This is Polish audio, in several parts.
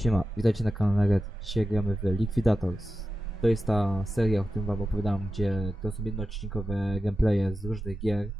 Siema, witajcie na kanale Red. Dzisiaj gramy w Liquidators. To jest ta seria, o którym wam opowiadam, gdzie to są jednoodcinkowe gameplaye z różnych gier.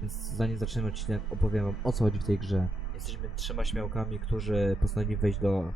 Więc zanim zaczniemy odcinek, opowiem wam o co chodzi w tej grze. Jesteśmy trzema śmiałkami, którzy postanowili wejść do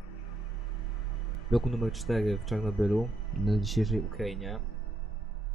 bloku numer 4 w Czarnobylu, na dzisiejszej Ukrainie,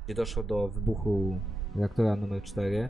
gdzie doszło do wybuchu reaktora numer 4.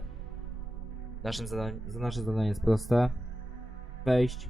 Naszym nasze zadanie jest proste. Wejść,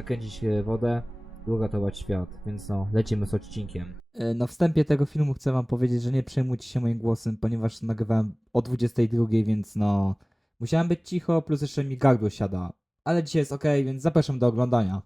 zakręcić e, wodę i uratować świat, więc no, lecimy z odcinkiem. E, Na wstępie tego filmu chcę wam powiedzieć, że nie przejmujcie się moim głosem, ponieważ nagrywałem o 22, więc no, musiałem być cicho, plus jeszcze mi gardło siada. Ale dzisiaj jest ok, więc zapraszam do oglądania.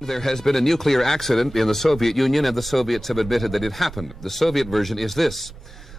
There has been a nuclear accident in the Soviet Union, and the Soviets have admitted that it happened. The Soviet version is this.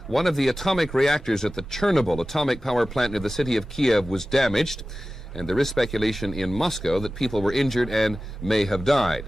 One of the atomic reactors at the Chernobyl atomic power plant near the city of Kiev was damaged, and there is speculation in Moscow that people were injured and may have died.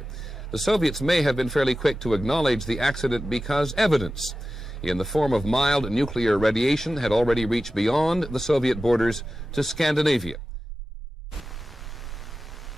The Soviets may have been fairly quick to acknowledge the accident because evidence, in the form of mild nuclear radiation, had already reached beyond the Soviet borders to Scandinavia.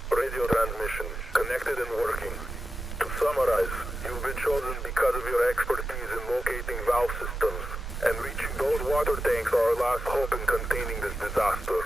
Radio transmission, connected and working. To summarize, you've been chosen because of your expertise in locating valve systems, and reaching those water tanks are our last hope in containing this disaster.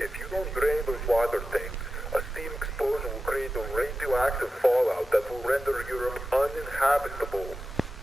If you don't drain those water tanks, a steam explosion will create a radioactive fallout that will render Europe uninhabitable.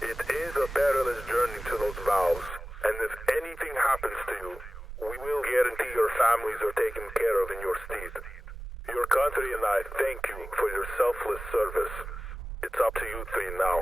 It is a perilous journey to those valves, and if anything happens to you, we will guarantee your families are taken care of in your stead. Your country and I thank you for your selfless service. It's up to you three now.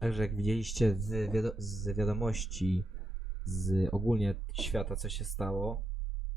Także jak widzieliście z, wiado- z wiadomości z ogólnie świata, co się stało,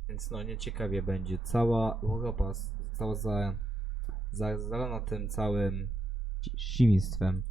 więc no nieciekawie będzie. Cała Europa została za, za, zalana tym całym si- siwistwem.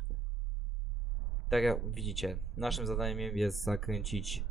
Tak jak widzicie, naszym zadaniem jest zakręcić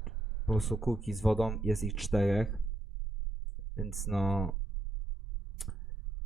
po prostu kulki z wodą, jest ich czterech, więc no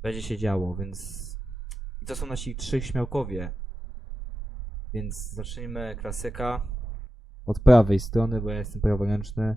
będzie się działo, więc i to są nasi trzej śmiałkowie, więc zacznijmy klasyka. Od prawej strony, bo ja jestem praworęczny.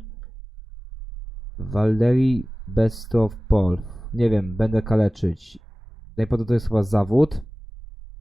Walerii Bestrow Pol. Nie wiem, będę kaleczyć. To jest chyba zawód.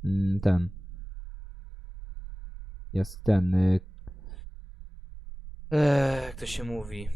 Mm, ten. Jest ten. Y... Eee, jak to się mówi?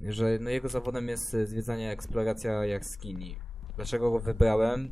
Że no jego zawodem jest y, zwiedzanie, eksploracja jaskini. Dlaczego go wybrałem?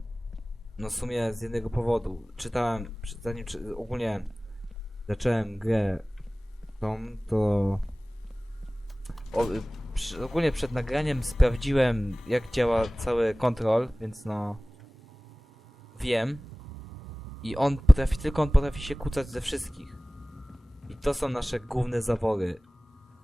No w sumie z jednego powodu. Czytałem, zanim czy, ogólnie zacząłem grę tą, to o, przy, ogólnie przed nagraniem sprawdziłem jak działa cały kontrol, więc no wiem i on potrafi, tylko on potrafi się kłócać ze wszystkich. I to są nasze główne zawory.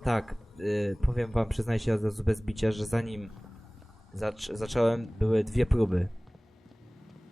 Tak, y, powiem wam, przyznaję się od razu bez bicia, że zanim zac zacząłem, były dwie próby.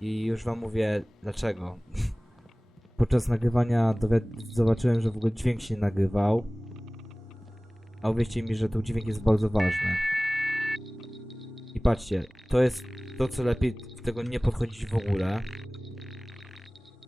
I już wam mówię dlaczego. Podczas nagrywania zobaczyłem, że w ogóle dźwięk się nagrywał. A uwierzcie mi, że ten dźwięk jest bardzo ważny. I patrzcie, to jest to, co lepiej tego nie podchodzić w ogóle.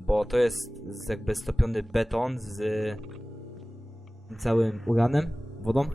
Bo to jest jakby stopiony beton z całym uranem, wodą.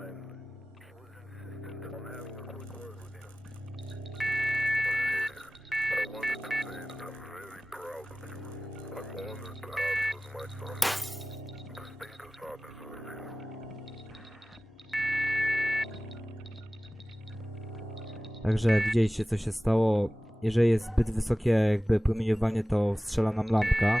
Także widzieliście co się stało. Jeżeli jest zbyt wysokie jakby promieniowanie, to strzela nam lampka.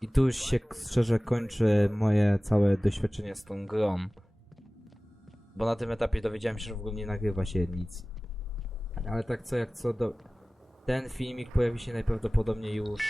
I tu już się szczerze kończy moje całe doświadczenie z tą grą. Bo na tym etapie dowiedziałem się, że w ogóle nie nagrywa się nic. Ale tak co jak co do... Ten filmik pojawi się najprawdopodobniej już...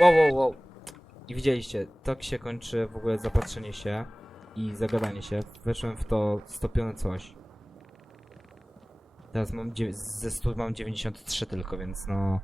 Wow, wow, wow! I widzieliście, tak się kończy w ogóle zapatrzenie się i zagadanie się. Weszłem w to stopione coś. Teraz mam ze 100 mam 93 tylko, więc no...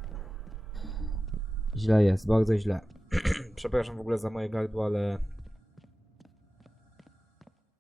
Źle jest, bardzo źle. Przepraszam w ogóle za moje gardło, ale...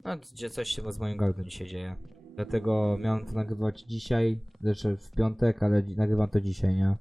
No, gdzie coś się z moim gardłem dzisiaj dzieje. Dlatego miałem to nagrywać dzisiaj, znaczy w piątek, ale nagrywam to dzisiaj, nie?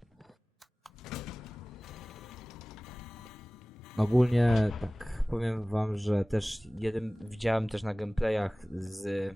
Ogólnie tak powiem wam, że też jeden widziałem też na gameplayach z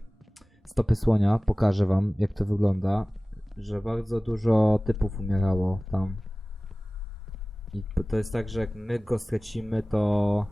stopy słonia, pokażę wam jak to wygląda, że bardzo dużo typów umierało tam. I to jest tak, że jak my go stracimy, to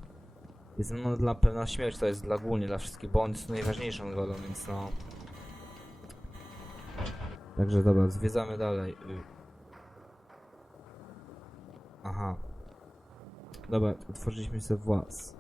jest no dla pewna śmierć, to jest dla ogólnie dla wszystkich, bo on jest najważniejszą rolą, więc no. Także dobra, zwiedzamy dalej. Aha. Dobra, otworzyliśmy sobie włas.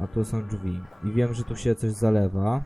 A tu są drzwi. I wiem, że tu się coś zalewa.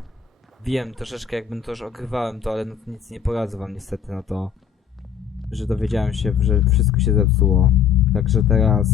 Wiem, troszeczkę jakbym to już ogrywałem to, ale no to nic nie poradzę wam niestety na to. Że dowiedziałem się, że wszystko się zepsuło. Także teraz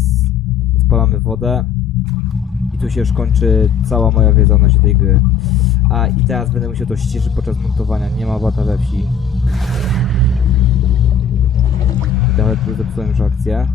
odpalamy wodę. I tu się już kończy cała moja wiedza odnośnie tej gry. A i teraz będę musiał to ściszyć podczas montowania. Nie ma bata we wsi. Trochę tu zepsułem już akcję.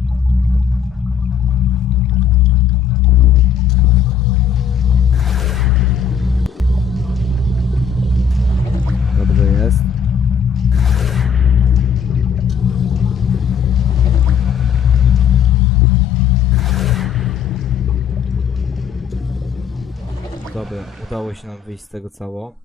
Udało się nam wyjść z tego cało.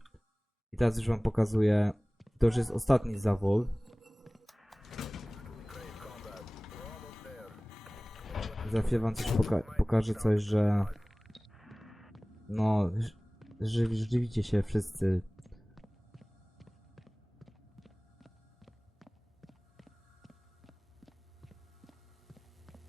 I teraz już wam pokazuję. To już jest ostatni zawór. Za chwilę wam coś poka pokażę coś, że... No, ży żywicie się wszyscy.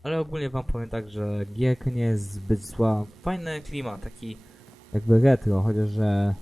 Ale ogólnie wam powiem tak, że gierka nie jest zbyt zła. Fajny klimat, taki jakby retro, chociaż że...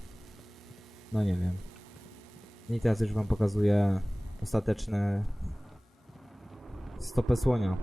No nie wiem. I teraz już wam pokazuję ostateczne stopę słonia.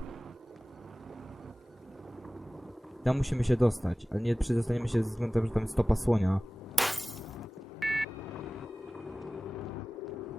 Tam musimy się dostać, ale nie przedostaniemy się ze względu na to, że tam jest stopa słonia.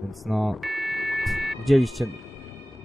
Więc no... Widzieliście...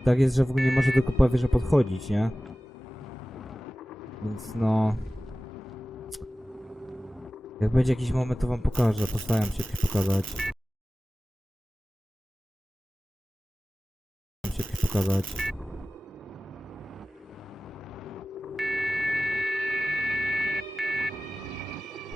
Tak jest, że w ogóle nie może tylko że podchodzić, nie? Więc no... Jak będzie jakiś moment, to wam pokażę. Postaram się jakoś pokazać. Postaram się jakoś pokazać.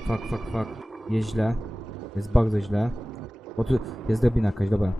Fuck, fuck, fuck. Jest źle. Jest bardzo źle. O tu jest drabina jakaś, dobra.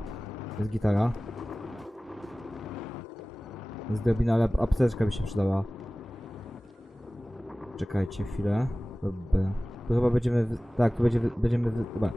Jest gitara. Jest drabina, ale apteczka by się przydała. Czekajcie chwilę. Dobra. Tu chyba będziemy... Tak, tu będzie, będziemy... Dobra.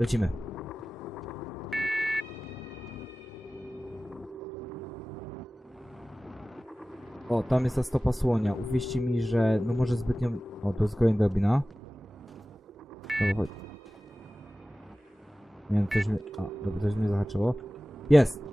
Lecimy. O, tam jest ta stopa słonia. Uwierzcie mi, że no może zbytnio... O, to jest kolejna drabina. Dobra, chodź. Nie wiem, coś mnie... A, dobra, coś mnie zahaczyło. Jest!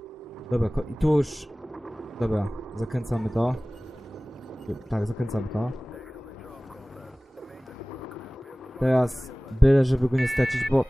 Dobra, i tu już... Dobra, zakręcamy to. Tak, zakręcamy to. Teraz byle, żeby go nie stracić, bo...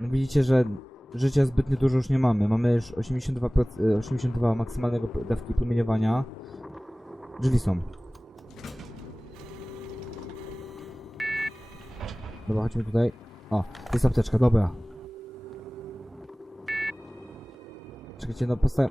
No widzicie, że życia zbytnio dużo już nie mamy. Mamy już 82%, e, 82 maksymalnego p- dawki promieniowania. Drzwi są. Dobra, chodźmy tutaj. O, jest apteczka, dobra. Czekajcie, no postaram...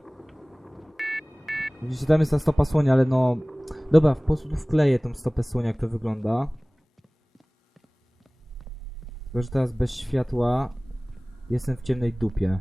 Widzicie, tam jest ta stopa słonia, ale no... Dobra, prostu tu wkleję tą stopę słonia, jak to wygląda. Tylko, że teraz bez światła jestem w ciemnej dupie.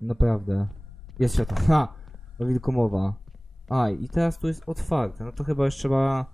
Naprawdę. Jest światło. Ha! O wilku mowa. A, i teraz tu jest otwarte. No to chyba już trzeba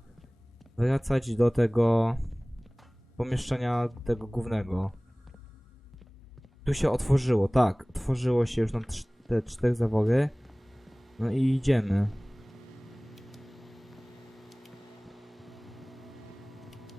wracać do tego pomieszczenia tego głównego. Tu się otworzyło, tak. Otworzyło się już nam te cztery zawory. No i idziemy.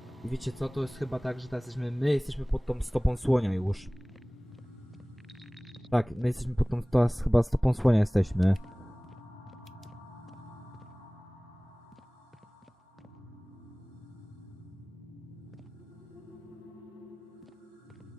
I wiecie co, to jest chyba tak, że teraz jesteśmy, my jesteśmy pod tą stopą słonia już. Tak, my jesteśmy pod tą, teraz chyba stopą słonia jesteśmy.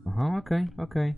Aha, okej, okej.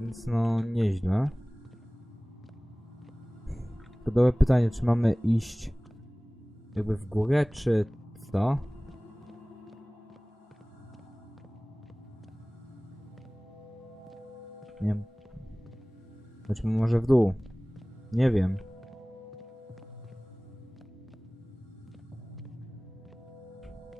Więc no, nieźle. To dobre pytanie, czy mamy iść jakby w górę, czy co? Nie. Chodźmy może w dół. Nie wiem.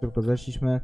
Szybko zeszliśmy.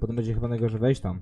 Potem będzie chyba najgorzej wejść tam.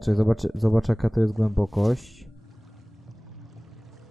Czy zobaczę, zobaczę jaka to jest głębokość.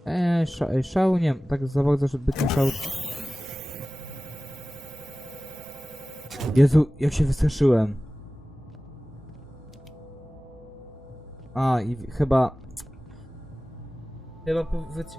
Eee, sza, ej, szału nie tak za bardzo, żeby ten szał... Jezu, jak się wystraszyłem. A, i chyba... Chyba,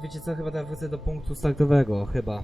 wiecie co, chyba teraz wrócę do punktu startowego, chyba.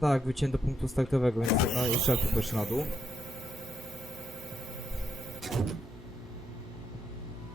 Tak, wróciłem do punktu startowego, więc no jeszcze raz poproszę na dół.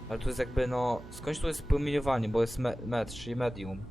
Ale tu jest jakby no, skądś tu jest promieniowanie, bo jest me metr, czyli medium.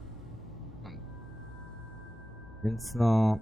Więc no...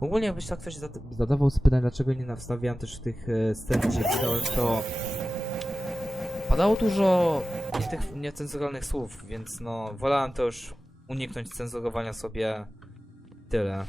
Ogólnie jakbyś tak ktoś zada zadawał sobie pytanie, dlaczego nie nawstawiałem też tych e, scen, gdzie widałem to... Padało dużo tych niecenzuralnych słów, więc no, wolałem to już uniknąć cenzurowania sobie tyle.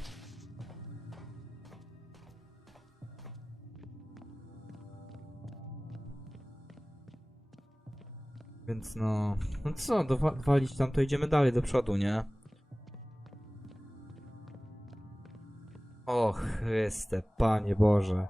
Więc no... No co, dowa- walić tam, to idziemy dalej do przodu, nie? O Chryste, Panie Boże.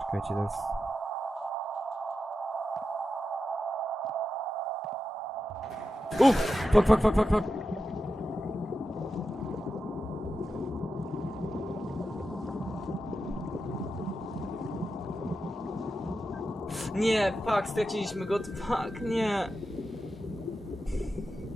Czekajcie, teraz... Uff! Fuck, fuck, fuck, fuck, fuck! Nie, fuck, straciliśmy go, fuck, nie.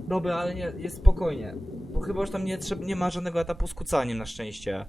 Dobra, ale nie, jest spokojnie. Bo chyba już tam nie, trzeba, nie ma żadnego etapu z kucaniem na szczęście.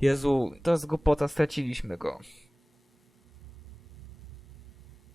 Jezu, to jest głupota, straciliśmy go.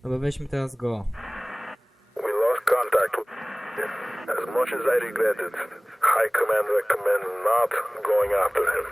Dobra, weźmy teraz go. We lost contact with As much as I regret it, High Command recommends not going after him.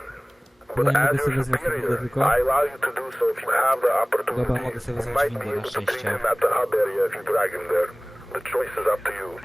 But as your superior. I allow you to do so if you have the opportunity. Wezwać might be able to treat him at the hub area if you drag him there. The choice is up to you.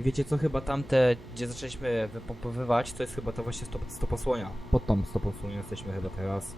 I wiecie co, chyba tamte, gdzie zaczęliśmy wypompowywać, to jest chyba to właśnie stop, stoposłonia. Pod tą stoposłonią jesteśmy chyba teraz.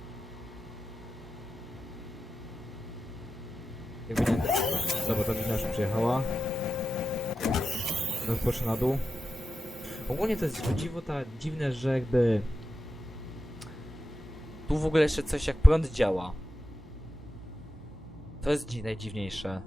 Jakby nie... Dobra, ta już przyjechała. Proszę na dół. Ogólnie to jest dziwo ta dziwne, że jakby... Tu w ogóle jeszcze coś jak prąd działa. To jest dzi- najdziwniejsze.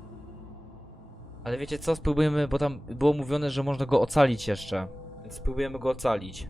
Ale wiecie co, spróbujemy, bo tam było mówione, że można go ocalić jeszcze. Więc spróbujemy go ocalić.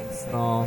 Więc no...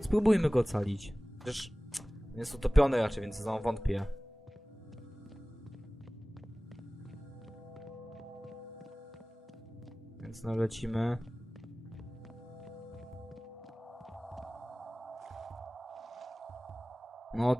Spróbujmy go ocalić. Przecież jest utopiony raczej, więc znowu wątpię. Więc no lecimy. No,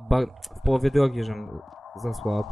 w połowie drogi, żem zasłabł.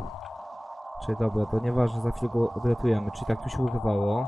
Czyli dobra, to nieważne, za chwilę go odratujemy. Czyli tak tu się urywało.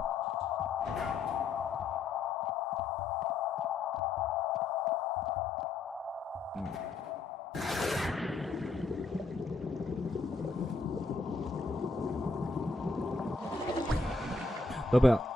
Dobra.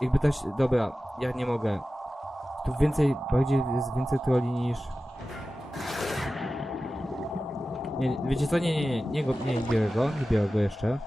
Jakby też, dobra, ja nie mogę. Tu więcej, bardziej jest więcej troli niż... Nie, nie, wiecie co? Nie, nie, nie, nie, go, nie, biorę go, nie biorę go jeszcze.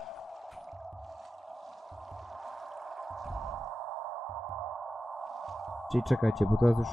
Czyli czekajcie, bo teraz już...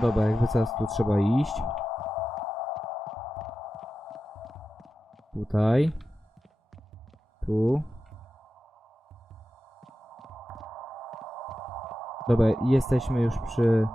Dobra, jakby teraz tu trzeba iść. Tutaj. Tu. Dobra, i jesteśmy już przy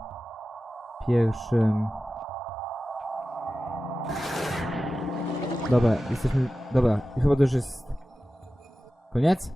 pierwszym. Dobra, jesteśmy. Dobra, i chyba to już jest. Koniec?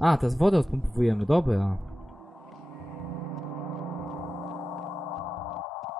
A, teraz wodę odpompowujemy, dobra.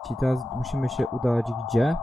Czyli teraz musimy się udać gdzie?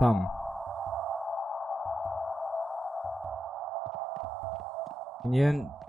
Tam. Nie. Ja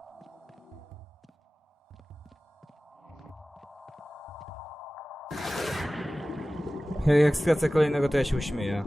Jak stracę kolejnego, to ja się uśmieję.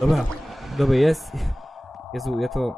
Dobra. Dobra, jest. Jezu, ja to...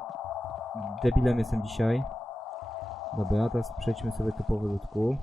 Debilem jestem dzisiaj. Dobra, teraz przejdźmy sobie tu powolutku.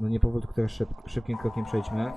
No nie powolutku, teraz szyb, szybkim krokiem przejdźmy.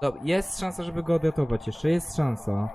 Dobra, jest szansa, żeby go odratować jeszcze, jest szansa.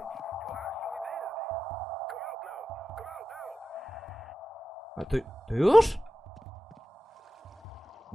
A to, to już?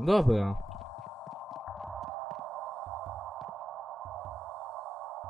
Dobra.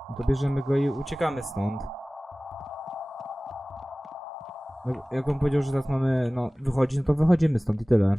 No to bierzemy go i uciekamy stąd. No, jak on powiedział, że teraz mamy, no, wychodzić, no to wychodzimy stąd i tyle.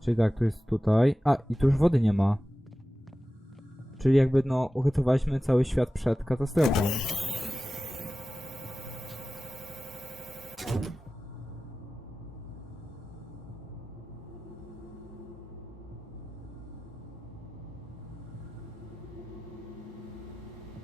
Czyli tak, tu jest tutaj. A, i tu już wody nie ma. Czyli jakby, no, uratowaliśmy cały świat przed katastrofą.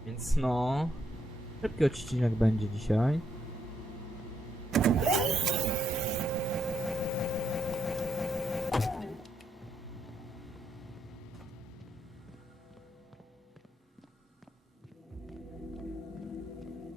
Więc no... Szybki odcinek będzie dzisiaj.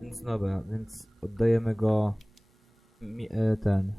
Więc dobra, więc oddajemy go... E, ten...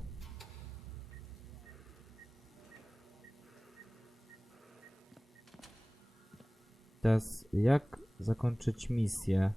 Teraz jak zakończyć misję?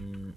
Mm.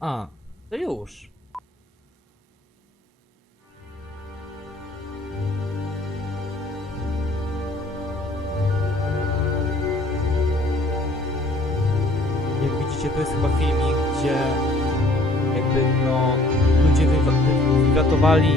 A, to już. Widzicie, to jest chyba filmik, gdzie jakby no ludzie wyratowali,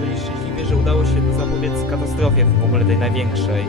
byli szczęśliwi, że udało się zapobiec katastrofie w ogóle tej największej.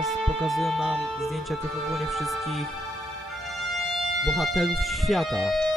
Teraz pokazują nam zdjęcia tych ogólnie wszystkich bohaterów świata.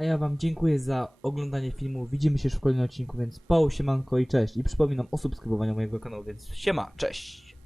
A ja wam dziękuję za oglądanie filmu. Widzimy się już w kolejnym odcinku, więc po siemanko i cześć. I przypominam o subskrybowaniu mojego kanału, więc siema, cześć.